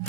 In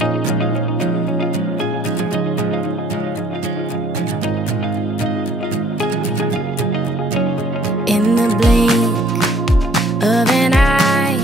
the blink of an eye,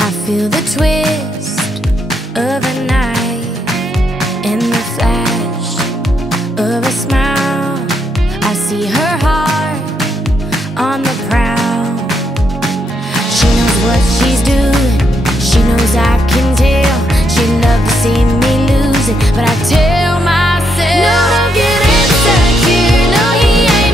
I feel the twist of a knife In the flash of a smile.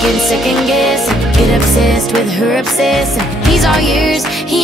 Get second guessing Get obsessed with her obsessing He's all yours, he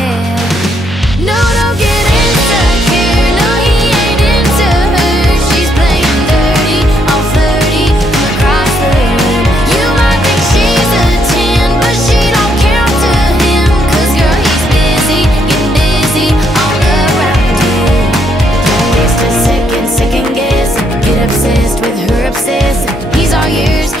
He's all yours.